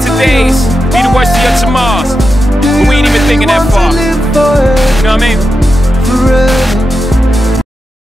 today's be the worst of your tomorrows. But we ain't even thinking that far. You know what I mean?